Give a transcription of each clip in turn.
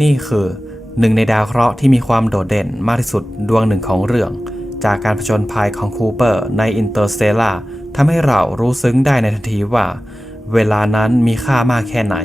นี่คือหนึ่งในดาวเคราะห์ที่มีความโดดเด่นมากที่สุดดวงหนึ่งของเรื่อง จากการผจญภัยของคูเปอร์ในอินเตอร์สเตลาทำให้เรารู้ซึ้งได้ในทันทีว่า เวลานั้นมีค่ามากแค่ไหน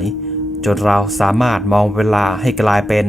จนเราสามารถมองเวลาให้กลายเป็น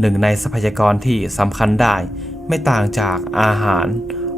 หนึ่งในทรัพยากรที่สำคัญได้ ไม่ต่างจากอาหาร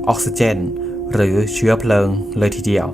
ออกซิเจน หรือเชื้อเพลิงเลยทีเดียว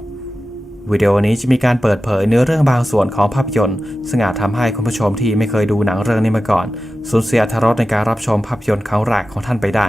วิดีโอนี้จะมีการเปิดเผยเนื้อเรื่องบางส่วนของภาพยนตร์ ซึ่งอาจทำให้คุณผู้ชมที่ไม่เคยดูหนังเรื่องนี้มาก่อน สูญเสียอรรถรสในการรับชมภาพยนตร์ครั้งแรกของท่านไปได้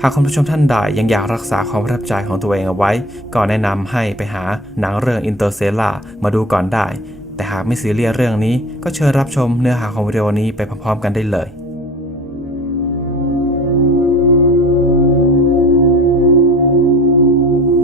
หากคุณผู้ชมท่านใดยังอยากรักษาความประทับใจของตัวเองเอาไว้ ก็แนะนำให้ไปหาหนังเรื่อง Interstellar มาดูก่อนได้ แต่หากไม่ซีเรียสเรื่องนี้ ก็เชิญรับชมเนื้อหาของวิดีโอนี้ไปพร้อมๆ กันได้เลย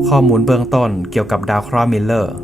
ข้อมูลเบื้องต้นเกี่ยวกับดาวเคราะห์มิลเลอร์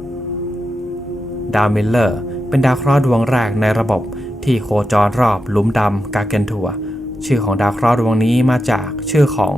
ดาวมิลเลอร์ เป็นดาวเคราะห์ดวงแรกในระบบที่โคจรรอบหลุมดำกาเกนทัว ชื่อของดาวเคราะห์ดวงนี้มาจากชื่อของ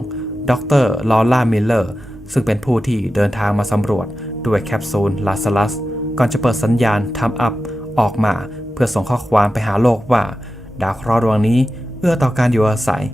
ดรลอร่ามิลเลอร์ ซึ่งเป็นผู้ที่เดินทางมาสำรวจด้วยแคปซูลลาซาลัส ก่อนจะเปิดสัญญาณทำอัพออกมา เพื่อส่งข้อความไปหาโลกว่า ดาวเคราะห์ดวงนี้เอื้อต่อการอยู่อาศัย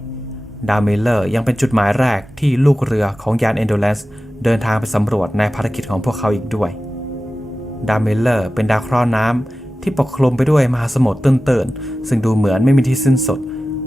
ดาวมิลเลอร์ยังเป็นจุดหมายแรกที่ลูกเรือของยาน Endurance เดินทางไปสำรวจในภารกิจของพวกเขาอีกด้วย ดาวมิลเลอร์เป็นดาวเคราะห์น้ำที่ปกคลุมไปด้วยมหาสมุทรตื้นๆ ซึ่งดูเหมือนไม่มีที่สิ้นสุด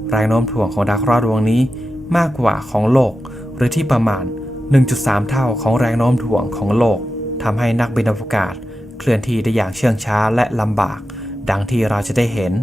แรงโน้มถ่วงของดาวเคราะห์ดวงนี้มากกว่าของโลก หรือที่ประมาณ 1.3 เท่าของแรงโน้มถ่วงของโลกทำให้นักบินอวกาศ เคลื่อนที่ได้อย่างเชื่องช้าและลำบาก ดังที่เราจะได้เห็น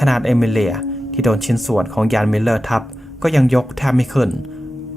ขนาดเอมิเลีย ที่โดนชิ้นส่วนของยานเมลเลอร์ทับก็ยังยกแทบไม่ขึ้น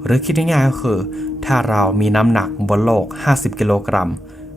หรือคิดง่ายๆก็คือ ถ้าเรามีน้ำหนักบนโลก 50 กิโลกรัม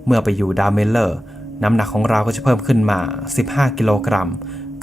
เมื่อไปอยู่ดาวมิลเลอร์ น้ำหนักของเราก็จะเพิ่มขึ้นมา 15 กิโลกรัม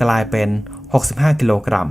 กลายเป็น 65 กิโลกรัม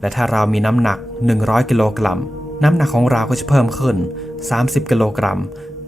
และถ้าเรามีน้ำหนัก 100 กิโลกรัม น้ำหนักของเราก็จะเพิ่มขึ้น 30 กิโลกรัม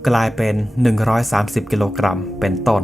กลายเป็น 130 กิโลกรัม เป็นต้น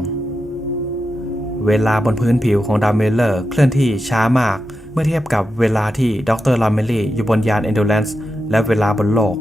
เวลาบนพื้นผิวของดาวมิลเลอร์เคลื่อนที่ช้ามาก เมื่อเทียบกับเวลาที่ดรลาเมลี่อยู่บนยาน Endurance และเวลาบนโลก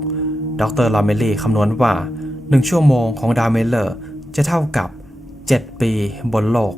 ดรลาเมลี่คำนวณว่า 1 ชั่วโมงของดาวมิลเลอร์ จะเท่ากับ 7 ปีบนโลก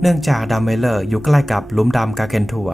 เนื่องจากดามิลเลอร์อยู่ใกล้กับลุมดำกาเกนทัว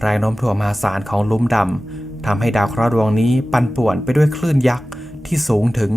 แรงโน้มถ่วงมหาศาลของลุมดำทำให้ดาวเคราะห์ดวงนี้ปั่นป่วนไปด้วยคลื่นยักษ์ที่สูงถึง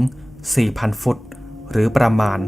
4,000 ฟุต หรือประมาณ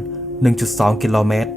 1.2 กิโลเมตร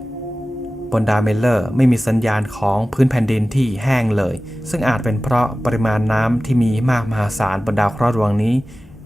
บนดาวเมลเลอร์ไม่มีสัญญาณของพื้นแผ่นดินที่แห้งเลย ซึ่งอาจเป็นเพราะปริมาณน้ำที่มีมากมหาศาลบนดาวเคราะห์ดวงนี้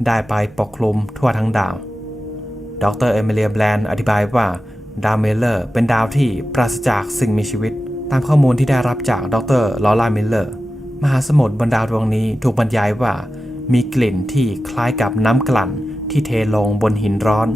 ได้ไปปกคลุมทั่วทั้งดาว ดรเอเมเลียแบรนด์อธิบายว่าดาวเมลเลอร์เป็นดาวที่ปราศจากสิ่งมีชีวิต ตามข้อมูลที่ได้รับจากดรลอร่ามิลเลอร์มหาสมุทรบนดาวดวงนี้ถูกบรรยายว่ามีกลิ่นที่คล้ายกับน้ำกลั่นที่เทลงบนหินร้อน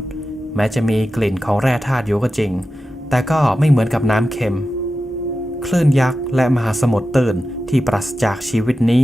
แม้จะมีกลิ่นของแร่ธาตุอยู่ก็จริง แต่ก็ไม่เหมือนกับน้ำเค็ม คลื่นยักษ์และมหาสมุทรตื้นที่ปราศจากชีวิตนี้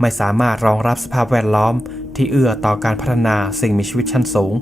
ไม่สามารถรองรับสภาพแวดล้อมที่เอื้อต่อการพัฒนาสิ่งมีชีวิตชั้นสูง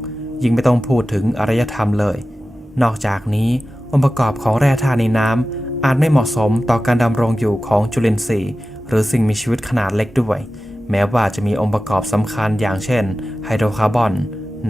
ยิ่งไม่ต้องพูดถึงอารยธรรมเลย นอกจากนี้องค์ประกอบของแร่ธาตุในน้ำอาจไม่เหมาะสมต่อการดำรงอยู่ของจุลินทรีย์ หรือสิ่งมีชีวิตขนาดเล็กด้วย แม้ว่าจะมีองค์ประกอบสำคัญอย่างเช่น ไฮโดรคาร์บอน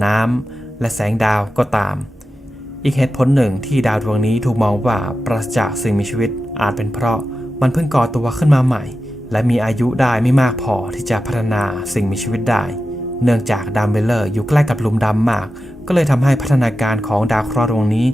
น้ำ และแสงดาวก็ตาม อีกเหตุผลหนึ่งที่ดาวดวงนี้ถูกมองว่าปราศจากสิ่งมีชีวิตอาจเป็นเพราะมันเพิ่งก่อตัวขึ้นมาใหม่ และมีอายุได้ไม่มากพอที่จะพัฒนาสิ่งมีชีวิตได้ เนื่องจากดาวเมลเลอร์อยู่ใกล้กับหลุมดำมาก ก็เลยทำให้พัฒนาการของดาวเคราะห์ดวงนี้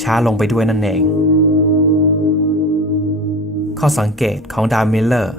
ช้าลงไปด้วยนั่นเอง ข้อสังเกตของดาวมิลเลอร์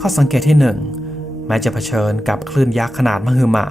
ข้อสังเกตที่ 1 แม้จะเผชิญกับคลื่นยักษ์ขนาดมหึมา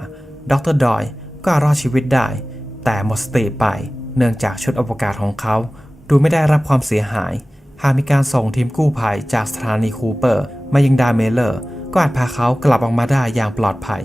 ดรดอยก็รอดชีวิตได้ แต่หมดสติไป เนื่องจากชุดอวกาศของเขาดูไม่ได้รับความเสียหาย หากมีการส่งทีมกู้ภัยจากสถานีคูเปอร์มายังดาวเมลเลอร์ ก็อาจพาเขากลับออกมาได้อย่างปลอดภัย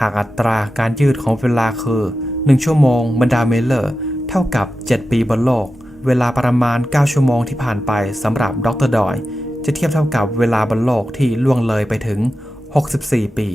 หากอัตราการยืดของเวลาคือ 1 ชั่วโมงบนดาวเมเลอร์ เท่ากับ 7 ปีบนโลก เวลาประมาณ 9 ชั่วโมงที่ผ่านไปสำหรับดรดอย จะเทียบเท่ากับเวลาบนโลกที่ล่วงเลยไปถึง 64 ปี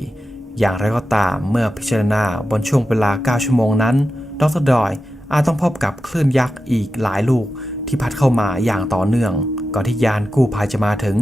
อย่างไรก็ตามเมื่อพิจารณาบนช่วงเวลา 9 ชั่วโมงนั้นดรดอยอาจต้องพบกับคลื่นยักษ์อีกหลายลูกที่พัดเข้ามาอย่างต่อเนื่อง ก่อนที่ยานกู้ภัยจะมาถึง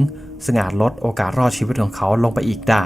ซึ่งอาจลดโอกาสรอดชีวิตของเขาลงไปอีกได้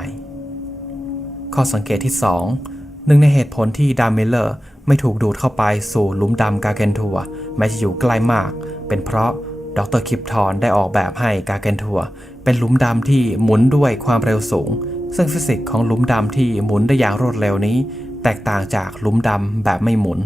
ข้อสังเกตที่ 2 หนึ่งในเหตุผลที่ดามเมลเลอร์ไม่ถูกดูดเข้าไปสู่หลุมดำกาเกนทัวแม้จะอยู่ใกล้มาก เป็นเพราะดรคิปทอนได้ออกแบบให้กาเกนทัวเป็นหลุมดำที่หมุนด้วยความเร็วสูง ซึ่งฟิสิกส์ของหลุมดำที่หมุนได้อย่างรวดเร็วนี้ แตกต่างจากหลุมดำแบบไม่หมุน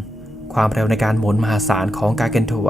ความเร็วในการหมุนมหาศาลของกาเกนทัว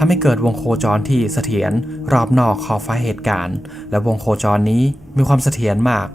ทำให้เกิดวงโคจรที่เสถียรรอบนอกขอบฟ้าเหตุการณ์ และวงโคจรนี้มีความเสถียรมาก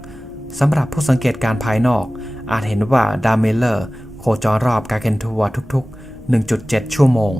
สำหรับผู้สังเกตการภายนอก อาจเห็นว่าดาวเมลเลอร์โคจรรอบกาเกนทัวทุกๆ 1.7 ชั่วโมง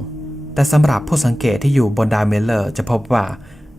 แต่สำหรับผู้สังเกตที่อยู่บนดาวเมลเลอร์จะพบว่า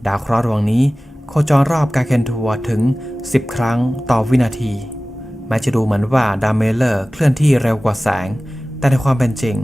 ดาวเคราะห์ดวงนี้ โคจรรอบกาเกนทัวถึง 10 ครั้งต่อวินาทีแม้จะดูเหมือนว่าดาวเมลเลอร์เคลื่อนที่เร็วกว่าแสง แต่ในความเป็นจริง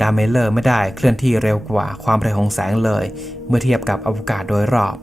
ดาเมเลอร์ไม่ได้เคลื่อนที่เร็วกว่าความเร็วของแสงเลย เมื่อเทียบกับอวกาศโดยรอบ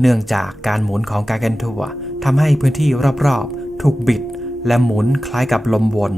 เนื่องจากการหมุนของกาเกนทัวทำให้พื้นที่รอบๆ ถูกบิด และหมุนคล้ายกับลมวน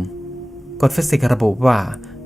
กฎฟิสิกส์ระบุว่า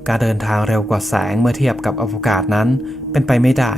การเดินทางเร็วกว่าแสงเมื่อเทียบกับอวกาศนั้นเป็นไปไม่ได้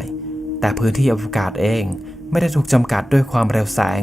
แต่พื้นที่อวกาศเองไม่ได้ถูกจำกัดด้วยความเร็วแสง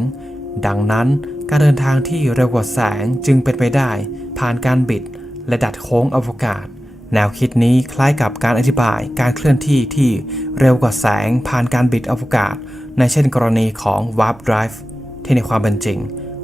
ดังนั้นการเดินทางที่เร็วกว่าแสงจึงเป็นไปได้ ผ่านการบิดและดัดโค้งอวกาศ แนวคิดนี้คล้ายกับการอธิบายการเคลื่อนที่ที่เร็วกว่าแสงผ่านการบิดอวกาศ ในเช่นกรณีของ warp drive ที่ในความเป็นจริง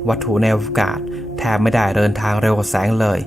วัตถุในอวกาศแทบไม่ได้เดินทางเร็วกว่าแสงเลย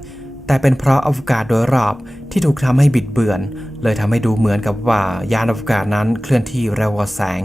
แต่เป็นเพราะอวกาศโดยรอบที่ถูกทำให้บิดเบือน เลยทำให้ดูเหมือนกับว่ายานอวกาศนั้นเคลื่อนที่เร็วกว่าแสง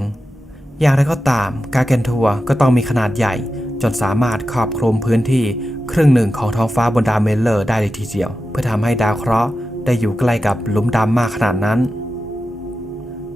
อย่างไรก็ตาม กาเกนทัวก็ต้องมีขนาดใหญ่ จนสามารถครอบคลุมพื้นที่ครึ่งหนึ่งของท้องฟ้าบนดาวเมลเลอร์ได้เลยทีเดียว เพื่อทำให้ดาวเคราะห์ ได้อยู่ใกล้กับหลุมดำมากขนาดนั้น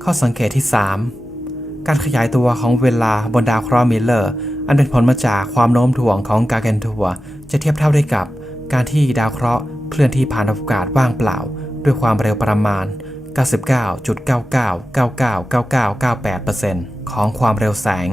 ข้อสังเกตที่ 3 การขยายตัวของเวลาบนดาวเคราะห์มิลเลอร์ อันเป็นผลมาจากความโน้มถ่วงของกาเกนทัวจะเทียบเท่าได้กับการที่ดาวเคราะห์เคลื่อนที่ผ่านอวกาศว่างเปล่า ด้วยความเร็วประมาณ 99.99999998%ของความเร็วแสง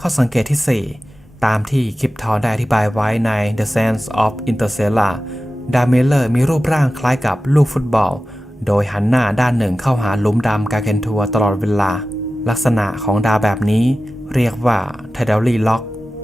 ข้อสังเกตที่ 4 ตามที่คลิปทอนได้อธิบายไว้ใน The Sense of Interstellar ดาเมเลอร์มีรูปร่างคล้ายกับลูกฟุตบอล โดยหันหน้าด้านหนึ่งเข้าหาหลุมดำกาเคนทัวตลอดเวลา ลักษณะของดาวแบบนี้ เรียกว่า Tidally Lock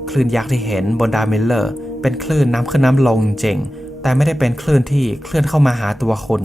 คลื่นยักษ์ที่เห็นบนดาเมเลอร์ เป็นคลื่นน้ำขึ้นน้ำลงจริง แต่ไม่ได้เป็นคลื่นที่เคลื่อนเข้ามาหาตัวคุณ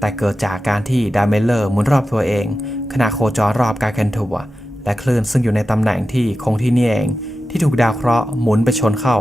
แต่เกิดจากการที่ดาเมเลอร์หมุนรอบตัวเอง ขณะโคจรรอบกาเคนทัวและคลื่นซึ่งอยู่ในตำแหน่งที่คงที่นี่เอง ที่ถูกดาวเคราะห์หมุนไปชนเข้า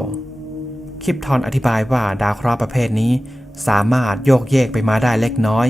คลิปทอนอธิบายว่าดาวเคราะห์ประเภทนี้ สามารถโยกเยกไปมาได้เล็กน้อย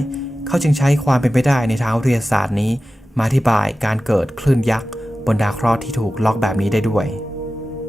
เขาจึงใช้ความเป็นไปได้ในทางวิทยาศาสตร์นี้ มาอธิบายการเกิดคลื่นยักษ์บนดาวเคราะห์ที่ถูกล็อกแบบนี้ได้ด้วย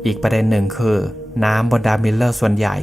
อีกประเด็นหนึ่งคือ น้ำบนดาวมิลเลอร์ส่วนใหญ่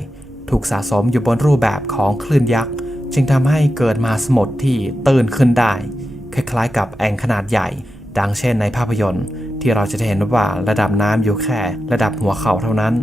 ถูกสะสมอยู่บนรูปแบบของคลื่นยักษ์จึงทำให้เกิดมหาสมุทรที่ตื่นขึ้นได้ คล้ายๆ กับแอ่งขนาดใหญ่ ดังเช่นในภาพยนตร์ ที่เราจะเห็นว่าระดับน้ำอยู่แค่ ระดับหัวเข่าเท่านั้น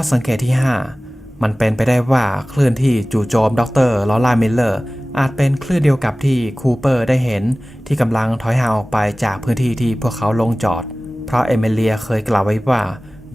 ข้อสังเกตที่ 5 มันเป็นไปได้ว่าคลื่นที่จู่โจมดรลอร่ามิลเลอร์อาจเป็นคลื่นเดียวกับที่คูเปอร์ได้เห็น ที่กำลังถอยห่างออกไปจากพื้นที่ที่พวกเขาลงจอด เพราะเอมิเลียเคยกล่าวไว้ว่า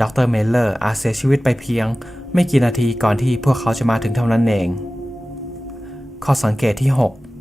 ดรมิลเลอร์อาจเสียชีวิตไปเพียง ไม่กี่นาทีก่อนที่พวกเขาจะมาถึงเท่านั้นเอง ข้อสังเกตที่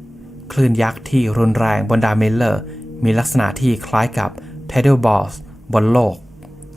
6 คลื่นยักษ์ที่รุนแรงบนดาวมิลเลอร์มีลักษณะที่คล้ายกับ tidal balls บนโลก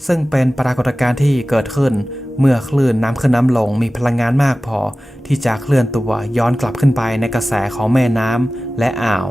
ซึ่งเป็นปรากฏการณ์ที่เกิดขึ้น เมื่อคลื่นน้ำขึ้นน้ำลงมีพลังงานมากพอ ที่จะเคลื่อนตัวย้อนกลับขึ้นไปในกระแสของแม่น้ำและอ่าว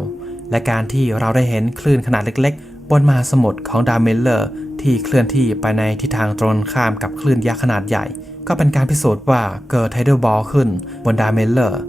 และการที่เราได้เห็นคลื่นขนาดเล็กๆ บนมหาสมุทรของดาวเมลเลอร์ ที่เคลื่อนที่ไปในทิศทางตรงข้ามกับคลื่นยักษ์ขนาดใหญ่ ก็เป็นการพิสูจน์ว่าเกิดไทเดลบอลขึ้นบนดาวเมลเลอร์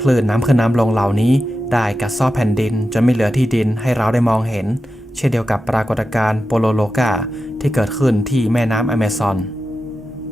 คลื่นน้ำขึ้นน้ำลงเหล่านี้ ได้กัดซ้อแผ่นดินจนไม่เหลือที่ดินให้เราได้มองเห็น เช่นเดียวกับปรากฏการณ์โปโลโลกาที่เกิดขึ้นที่แม่น้ำอเมซอน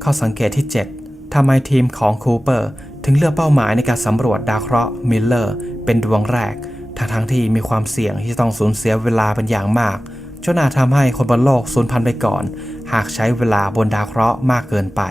ข้อสังเกตที่ 7 ทำไมทีมของคูเปอร์ ถึงเลือกเป้าหมายในการสำรวจดาวเคราะห์มิลเลอร์ เป็นดวงแรก ทั้งทั้งที่มีความเสี่ยงที่จะต้องสูญเสียเวลาเป็นอย่างมากจนอาจทำให้คนบนโลกสูญพันธุ์ไปก่อน หากใช้เวลาบนดาวเคราะห์มากเกินไป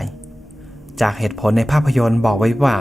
จากเหตุผลในภาพยนตร์บอกไว้ว่า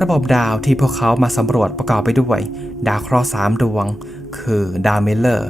ระบบดาวที่พวกเขามาสำรวจประกอบไปด้วย ดาวเคราะห์สามดวง คือดาวมิลเลอร์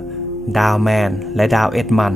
ดาวแมน และดาวเอ็ดมัน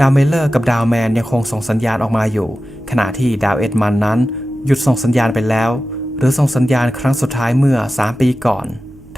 ดาวเมเลอร์กับดาวแมนยังคงส่งสัญญาณออกมาอยู่ ขณะที่ดาวเอ็ดมันนั้นหยุดส่งสัญญาณไปแล้ว หรือส่งสัญญาณครั้งสุดท้ายเมื่อ 3 ปีก่อน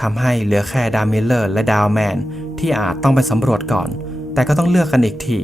ทำให้เหลือแค่ดาวเมเลอร์และดาวแมนที่อาจต้องไปสำรวจก่อน แต่ก็ต้องเลือกกันอีกที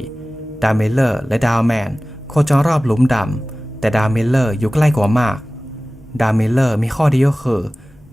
ดาวเมเลอร์และดาวแมนโคจรรอบหลุมดำแต่ดาวเมเลอร์อยู่ใกล้กว่ามาก ดาวเมเลอร์มีข้อดีก็คือ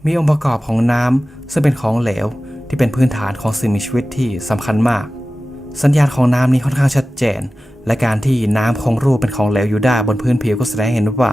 มีองค์ประกอบของน้ำซึ่งเป็นของเหลว ที่เป็นพื้นฐานของสิ่งมีชีวิตที่สำคัญมาก สัญญาณของน้ำนี้ค่อนข้างชัดเจน และการที่น้ำคงรูปเป็นของเหลวอยู่ได้บนพื้นผิวก็แสดงเห็นว่า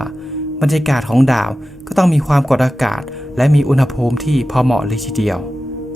บรรยากาศของดาวก็ต้องมีความกดอากาศ และมีอุณหภูมิที่พอเหมาะเลยทีเดียว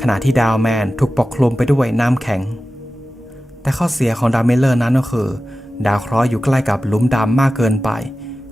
ขณะที่ดาวแมนถูกปกคลุมไปด้วยน้ำแข็ง แต่ข้อเสียของดาวเมลเลอร์นั้นก็คือ ดาวเคราะห์อยู่ใกล้กับหลุมดำมากเกินไป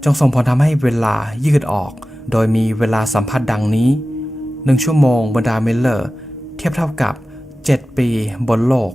จงส่งผลทำให้เวลายืดออก โดยมีเวลาสัมผัสดังนี้ 1 ชั่วโมงบนดาวเมลเลอร์ เทียบเท่ากับ 7 ปีบนโลก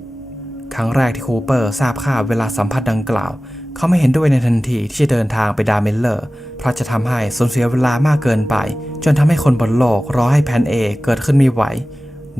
ครั้งแรกที่คูเปอร์ทราบค่าวเวลาสัมผัสดังกล่าว เขาไม่เห็นด้วยในทันทีที่จะเดินทางไปดาวเมลเลอร์ เพราะจะทำให้สูญเสียเวลามากเกินไป จนทำให้คนบนโลกรอให้แผน A เกิดขึ้นไม่ไหว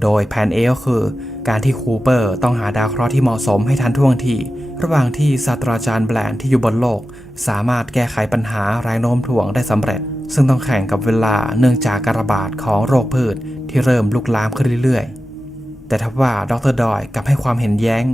โดยแผน A ก็คือ การที่คูเปอร์ต้องหาดาวเคราะห์ที่เหมาะสมให้ทันท่วงทีระหว่างที่ศาสตราจารย์แบรนที่อยู่บนโลก สามารถแก้ไขปัญหาแรงโน้มถ่วงได้สำเร็จ ซึ่งต้องแข่งกับเวลาเนื่องจากการระบาดของโรคพืชที่เริ่มลุกลามขึ้นเรื่อยๆ แต่ทว่าดรดอยกลับให้ความเห็นแย้ง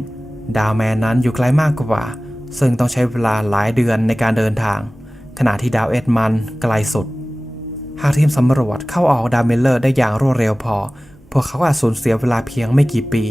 ดาวแมนนั้นอยู่ไกลมากกว่า ซึ่งต้องใช้เวลาหลายเดือนในการเดินทาง ขณะที่ดาวเอ็ดมันไกลสุด หากทีมสำรวจเข้าออกดาวเมลเลอร์ได้อย่างรวดเร็วพอ พวกเขาอาจสูญเสียเวลาเพียงไม่กี่ปี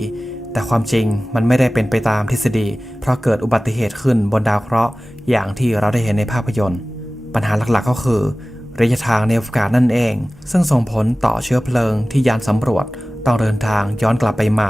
แต่ความจริงมันไม่ได้เป็นไปตามทฤษฎี เพราะเกิดอุบัติเหตุขึ้นบนดาวเคราะห์อย่างที่เราได้เห็นในภาพยนตร์ ปัญหาหลักๆก็คือ ระยะทางในอวกาศนั่นเอง ซึ่งส่งผลต่อเชื้อเพลิงที่ยานสำรวจต้องเดินทางย้อนกลับไปมา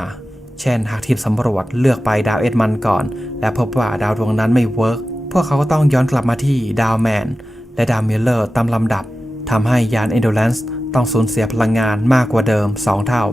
เช่น หากทีมสำรวจเลือกไปดาวเอ็ดมันก่อน และพบว่าดาวดวงนั้นไม่เวิร์กพวกเขาก็ต้องย้อนกลับมาที่ดาวแมน และดาวมิลเลอร์ตามลำดับทำให้ยาน Endurance ต้องสูญเสียพลังงานมากกว่าเดิม 2 เท่า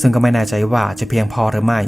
ซึ่งก็ไม่แน่ใจว่าจะเพียงพอหรือไม่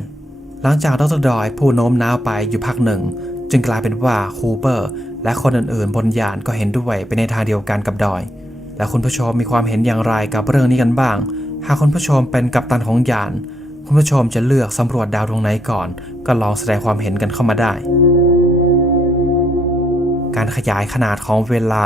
หลังจากดรดอยผู้โน้มน้าวไปอยู่พักหนึ่ง จึงกลายเป็นว่าคูเปอร์ และคนอื่นๆ บนยานก็เห็นด้วยไปในทางเดียวกันกับดอย และคุณผู้ชมมีความเห็นอย่างไรกับเรื่องนี้กันบ้าง หากคุณผู้ชมเป็นกัปตันของยาน คุณผู้ชมจะเลือกสำรวจดาวดวงไหนก่อน ก็ลองแสดงความเห็นกันเข้ามาได้ การขยายขนาดของเวลา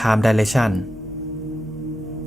time dilation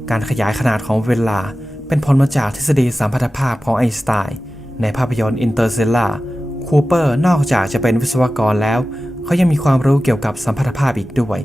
การขยายขนาดของเวลาเป็นผลมาจากทฤษฎีสัมพัทธภาพของไอน์สไตน์ในภาพยนตร์ Interstellar คูเปอร์นอกจากจะเป็นวิศวกรแล้ว เขายังมีความรู้เกี่ยวกับสัมพัทธภาพอีกด้วย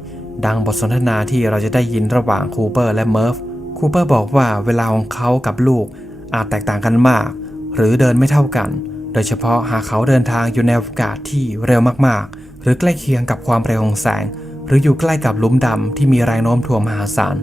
ดังบทสนทนาที่เราจะได้ยินระหว่างคูเปอร์และเมิร์ฟ คูเปอร์บอกว่าเวลาของเขากับลูกอาจแตกต่างกันมาก หรือเดินไม่เท่ากัน โดยเฉพาะหากเขาเดินทางอยู่ในอวกาศที่เร็วมากๆ หรือใกล้เคียงกับความเร็วของแสง หรืออยู่ใกล้กับลุมดำที่มีแรงโน้มถ่วงมหาศาล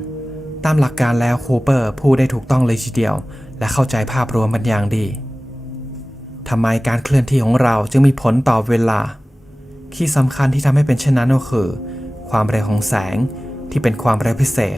ตามหลักการแล้วคูเปอร์พูดได้ถูกต้องเลยทีเดียว และเข้าใจภาพรวมมันอย่างดีทำไมการเคลื่อนที่ของเราจึงมีผลต่อเวลา คีย์สำคัญที่ทำให้เป็นเช่นนั้นก็คือ ความเร็วของแสงที่เป็นความเร็วพิเศษ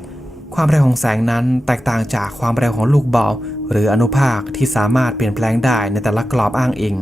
ความเร็วของแสงนั้นแตกต่างจากความเร็วของลูกบอลหรืออนุภาคที่สามารถเปลี่ยนแปลงได้ในแต่ละกรอบอ้างอิง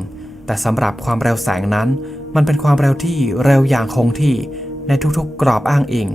แต่สำหรับความเร็วแสงนั้น มันเป็นความเร็วที่เร็วอย่างคงที่ในทุกๆ กรอบอ้างอิง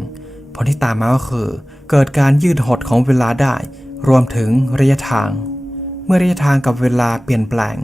ผลที่ตามมาก็คือ เกิดการยืดหดของเวลาได้ รวมถึงระยะทาง เมื่อระยะทางกับเวลาเปลี่ยนแปลง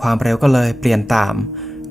ความเร็วก็เลยเปลี่ยนตาม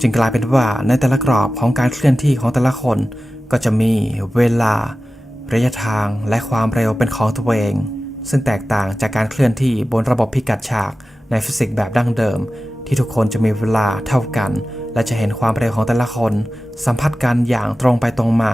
จึงกลายเป็นว่าในแต่ละกรอบของการเคลื่อนที่ของแต่ละคน ก็จะมีเวลา ระยะทางและความเร็วเป็นของตัวเอง ซึ่งแตกต่างจากการเคลื่อนที่บนระบบพิกัดฉากในฟิสิกส์แบบดั้งเดิม ที่ทุกคนจะมีเวลาเท่ากัน และจะเห็นความเร็วของแต่ละคน สัมผัสกันอย่างตรงไปตรงมา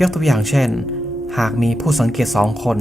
ยกตัวอย่างเช่น หากมีผู้สังเกตสองคน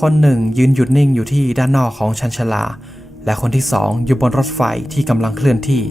คนหนึ่งยืนหยุดนิ่งอยู่ที่ด้านนอกของชันชลา และคนที่สองอยู่บนรถไฟที่กำลังเคลื่อนที่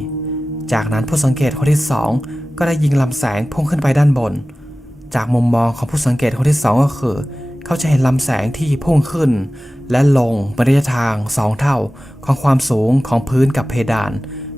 จากนั้นผู้สังเกตคนที่สองก็ได้ยิงลำแสงพุ่งขึ้นไปด้านบน จากมุมมองของผู้สังเกตคนที่สองก็คือ เขาจะเห็นลำแสงที่พุ่งขึ้น และลงเป็นระยะทางสองเท่าของความสูงของพื้นกับเพดาน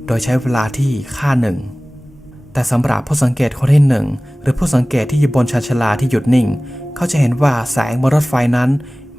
โดยใช้เวลาที่ค่าหนึ่งแต่สำหรับผู้สังเกตคนที่หนึ่งหรือผู้สังเกตที่อยู่บนชานชาลาที่หยุดนิ่ง เขาจะเห็นว่าแสงบนรถไฟนั้น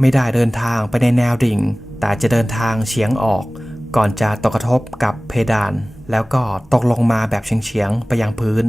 ไม่ได้เดินทางไปในแนวดิ่ง แต่จะเดินทางเฉียงออก ก่อนจะตกกระทบกับเพดาน แล้วก็ตกลงมาแบบเฉียงๆไปยังพื้น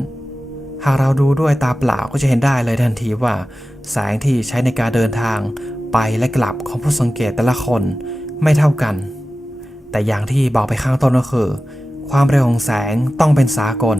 หากเราดูด้วยตาเปล่าก็จะเห็นได้เลยทันทีว่า แสงที่ใช้ในการเดินทางไปและกลับของผู้สังเกตแต่ละคนไม่เท่ากัน แต่อย่างที่บอกไปข้างต้นก็คือ ความเร็วของแสงต้องเป็นสากล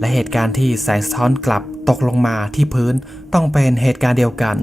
และเหตุการณ์ที่แสงสะท้อนกลับตกลงมาที่พื้นต้องเป็นเหตุการณ์เดียวกัน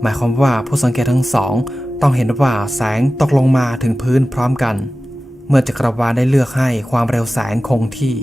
หมายความว่าผู้สังเกตทั้งสอง ต้องเห็นว่าแสงตกลงมาถึงพื้นพร้อมกัน มื่อจักรวาลได้เลือกให้ความเร็วแสงคงที่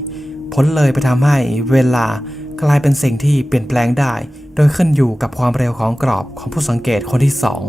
ผลเลยไปทำให้เวลากลายเป็นสิ่งที่เปลี่ยนแปลงได้ โดยขึ้นอยู่กับความเร็วของกรอบของผู้สังเกตคนที่สอง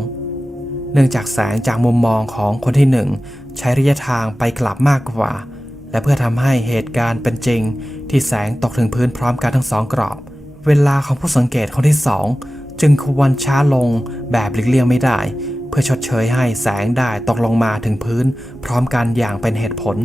เนื่องจากแสงจากมุมมองของคนที่หนึ่งใช้ระยะทางไปกลับมากกว่า และเพื่อทำให้เหตุการณ์เป็นจริง ที่แสงตกถึงพื้นพร้อมกันทั้งสองกรอบ เวลาของผู้สังเกตคนที่สองจึงควรช้าลงแบบหลีกเลี่ยงไม่ได้ เพื่อชดเชยให้แสงได้ตกลงมาถึงพื้น พร้อมกันอย่างเป็นเหตุผล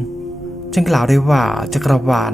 จึงกล่าวได้ว่าจักรวาล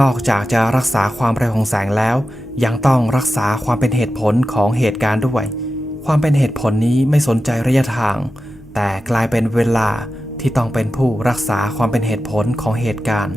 นอกจากจะรักษาความเร็วของแสงแล้ว ยังต้องรักษาความเป็นเหตุผลของเหตุการณ์ด้วย ความเป็นเหตุผลนี้ไม่สนใจระยะทาง แต่กลายเป็นเวลาที่ต้องเป็นผู้รักษาความเป็นเหตุผลของเหตุการณ์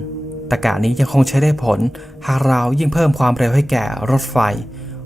ตรกะนี้ยังคงใช้ได้ผล หากเรายิ่งเพิ่มความเร็วให้แก่รถไฟ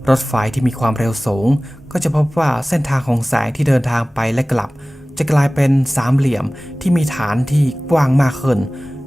รถไฟที่มีความเร็วสูง ก็จะพบว่าเส้นทางของแสงที่เดินทางไปและกลับ จะกลายเป็นสามเหลี่ยมที่มีฐานที่กว้างมากขึ้น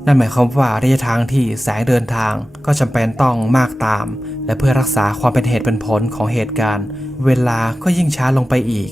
นั่นหมายความว่าระยะทางที่แสงเดินทาง ก็จำเป็นต้องมากตาม และเพื่อรักษาความเป็นเหตุเป็นผลของเหตุการณ์ เวลาก็ยิ่งช้าลงไปอีก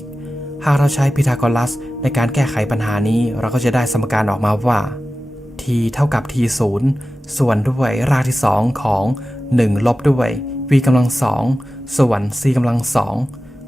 หากเราใช้พีทาโกรัส ในการแก้ไขปัญหานี้เราก็จะได้สมการออกมาว่า t เท่ากับ t 0ส่วนด้วยรากที่ 2 ของ 1 ลบด้วย v กำลังสองส่วน c กำลังสอง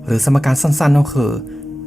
หรือสมการสั้นๆก็คือ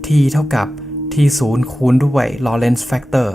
t เท่ากับ t 0คูณด้วย Lorentz factor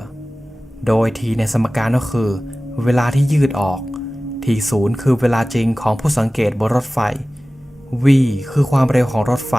โดย t ในสมการก็คือ เวลาที่ยืดออก t 0คือเวลาจริงของผู้สังเกตบนรถไฟ v คือความเร็วของรถไฟ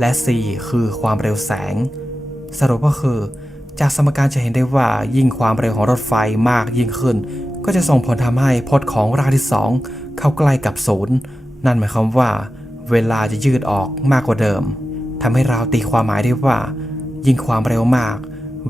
และ c คือความเร็วแสง สรุปก็คือ จากสมการจะเห็นได้ว่ายิ่งความเร็วของรถไฟมากยิ่งขึ้น ก็จะส่งผลทำให้พจน์ของรากที่ 2 เข้าใกล้กับศูนย์ นั่นหมายความว่า เวลาจะยืดออกมากกว่าเดิมทำให้เราตีความหมายได้ว่า ยิ่งความเร็วมาก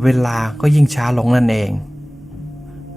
เวลาก็ยิ่งช้าลงนั่นเอง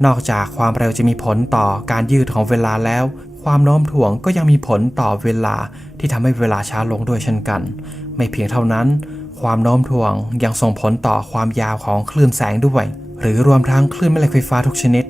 นอกจากความเร็วจะมีผลต่อการยืดของเวลาแล้ว ความโน้มถ่วงก็ยังมีผลต่อเวลาที่ทำให้เวลาช้าลงด้วยเช่นกัน ไม่เพียงเท่านั้น ความโน้มถ่วงยังส่งผลต่อความยาวของคลื่นแสงด้วย หรือรวมทั้งคลื่นแม่เหล็กไฟฟ้าทุกชนิด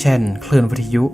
เช่น คลื่นวิทยุ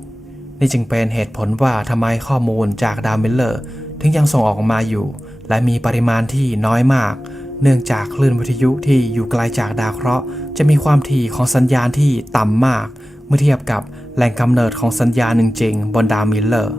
นี่จึงเป็นเหตุผลว่าทำไมข้อมูลจากดาวมิลเลอร์ ถึงยังส่งออกมาอยู่ และมีปริมาณที่น้อยมาก เนื่องจากคลื่นวิทยุที่อยู่ไกลจากดาวเคราะห์ จะมีความถี่ของสัญญาณที่ต่ำมาก เมื่อเทียบกับแหล่งกำเนิดของสัญญาณจริงๆบนดาวมิลเลอร์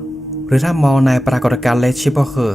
หรือถ้ามองในปรากฏการณ์เลดชิปก็คือ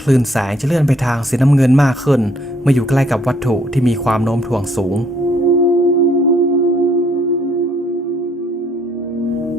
คลื่นแสงจะเลื่อนไปทางสีน้ำเงินมากขึ้น เมื่ออยู่ใกล้กับวัตถุที่มีความโน้มถ่วงสูง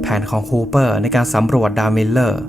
แผนของคูเปอร์ในการสำรวจดาวมิลเลอร์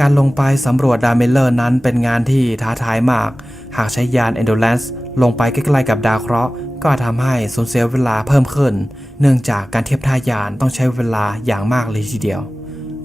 การลงไปสำรวจดาวมิลเลอร์นั้นเป็นงานที่ท้าทายมาก หากใช้ยาน Endurance ลงไปใกล้ๆกับดาวเคราะห์ก็อาจทำให้สูญเสียเวลาเพิ่มขึ้น เนื่องจากการเทียบท่ายานต้องใช้เวลาอย่างมากเลยทีเดียว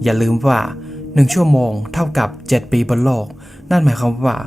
อย่าลืมว่า 1 ชั่วโมงเท่ากับ 7 ปีบนโลก นั่นหมายความว่า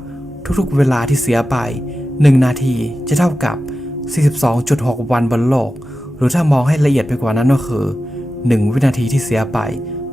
ทุกๆเวลาที่เสียไป 1 นาทีจะเท่ากับ 42.6 วันบนโลก หรือถ้ามองให้ละเอียดไปกว่านั้นก็คือ 1 วินาทีที่เสียไป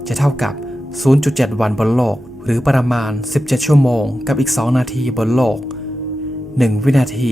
จะเท่ากับ 0.7 วันบนโลก หรือประมาณ 17 ชั่วโมง กับอีก 2 นาทีบนโลก 1 วินาที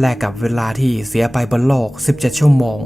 แลกกับเวลาที่เสียไปบนโลก 17 ชั่วโมง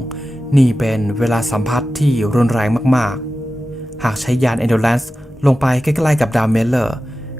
นี่เป็นเวลาสัมพัทธ์ที่รุนแรงมากๆ หากใช้ยาน Endurance ลงไปใกล้ๆกับดาวเมลเลอร์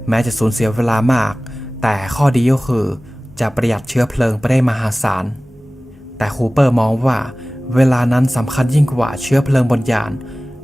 แม้จะสูญเสียเวลามาก แต่ข้อดีก็คือจะประหยัดเชื้อเพลิงไปได้มหาศาล แต่คูเปอร์มองว่า เวลานั้นสำคัญยิ่งกว่าเชื้อเพลิงบนยาน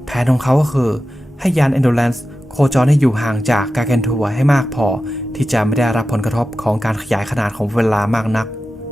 แผนของเขาก็คือ ให้ยาน Endurance โคจรให้อยู่ห่างจากกาเกนทัวให้มากพอ ที่จะไม่ได้รับผลกระทบของการขยายขนาดของเวลามากนัก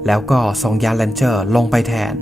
แล้วก็ส่งยานแลนเจอร์ลงไปแทน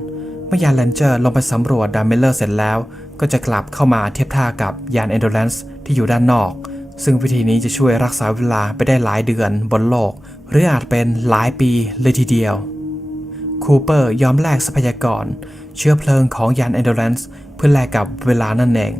เมื่อยานแลนเจอร์ลงไปสำรวจดามเมลเลอร์เสร็จแล้ว ก็จะกลับเข้ามาเทียบท่ากับยาน Endurance ที่อยู่ด้านนอก ซึ่งวิธีนี้จะช่วยรักษาเวลาไปได้หลายเดือนบนโลก หรืออาจเป็นหลายปีเลยทีเดียวคูเปอร์ยอมแลกทรัพยากร เชื้อเพลิงของยาน Endurance เพื่อแลกกับเวลานั่นเอง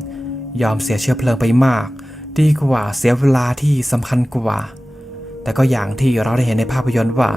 ยอมเสียเชื้อเพลิงไปมาก ดีกว่าเสียเวลาที่สำคัญกว่า แต่ก็อย่างที่เราได้เห็นในภาพยนตร์ว่า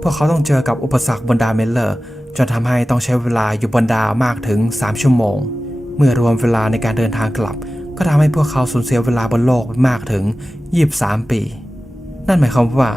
พวกเขาต้องเจอกับอุปสรรคบนดาวเมลเลอร์จนทำให้ต้องใช้เวลาอยู่บนดาวมากถึง 3 ชั่วโมง เมื่อรวมเวลาในการเดินทางกลับ ก็ทำให้พวกเขาสูญเสียเวลาบนโลกมากถึง 23 ปี นั่นหมายความว่า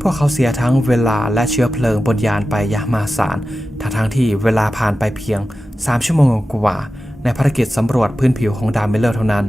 พวกเขาเสียทั้งเวลาและเชื้อเพลิงบนยานไปยามาศาลทั้งทั้งที่เวลาผ่านไปเพียง 3 ชั่วโมงกว่า ในภารกิจสำรวจพื้นผิวของดาวเมลเลอร์เท่านั้น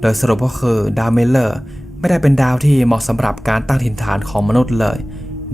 โดยสรุปก็คือดาวเมลเลอร์ไม่ได้เป็นดาวที่เหมาะสำหรับการตั้งถิ่นฐานของมนุษย์เลย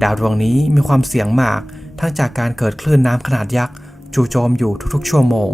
ดาวดวงนี้มีความเสี่ยงมาก ทั้งจากการเกิดคลื่นน้ำขนาดยักษ์จู่โจมอยู่ทุกๆ ชั่วโมง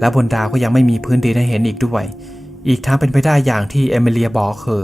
และบนดาวก็ยังไม่มีพื้นดินให้เห็นอีกด้วย อีกทั้งเป็นไปได้อย่างที่เอมิเลียบอกคือ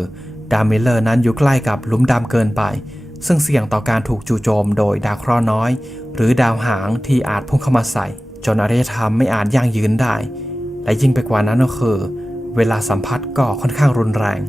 ดาวเมลเลอร์นั้นอยู่ใกล้กับหลุมดำเกินไป ซึ่งเสี่ยงต่อการถูกจู่โจมโดยดาวเคราะห์น้อย หรือดาวหางที่อาจพุ่งเข้ามาใส่ จนอารยธรรมไม่อาจยั่งยืนได้ และยิ่งไปกว่านั้นก็คือ เวลาสัมผัสก็ค่อนข้างรุนแรง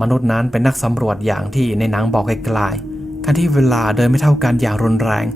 มนุษย์นั้นเป็นนักสำรวจอย่างที่ในหนังบอกไกลๆการที่เวลาเดินไม่เท่ากันอย่างรุนแรง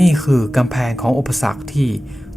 นี่คือกำแพงของอุปสรรคที่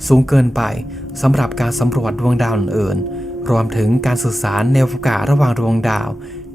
สูงเกินไปสำหรับการสำรวจดวงดาวอื่นๆรวมถึงการสื่อสารในอวกาศระหว่างดวงดาว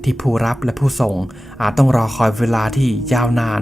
ที่ผู้รับและผู้ส่งอาจต้องรอคอยเวลาที่ยาวนาน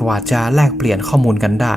กว่าจะแลกเปลี่ยนข้อมูลกันได้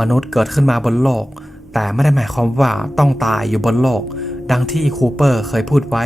มนุษย์เกิดขึ้นมาบนโลก แต่ไม่ได้หมายความว่าต้องตายอยู่บนโลก ดังที่คูเปอร์เคยพูดไว้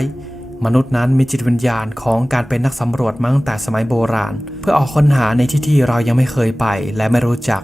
มนุษย์นั้นมีจิตวิญญาณของการเป็นนักสำรวจมาตั้งแต่สมัยโบราณ เพื่อออกค้นหาในที่ที่เรายังไม่เคยไปและไม่รู้จัก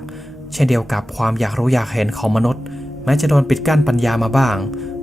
เช่นเดียวกับความอยากรู้อยากเห็นของมนุษย์ แม้จะโดนปิดกั้นปัญญามาบ้าง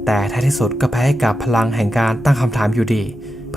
แต่ท้ายที่สุดก็แพ้กับพลังแห่งการตั้งคำถามอยู่ดี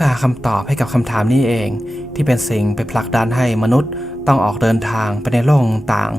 พื่อหาคำตอบให้กับคำถามนี้เอง ที่เป็นสิ่งไปผลักดันให้มนุษย์ต้องออกเดินทางไปในโลกต่าง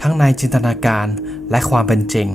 ทั้งในจินตนาการและความเป็นจริง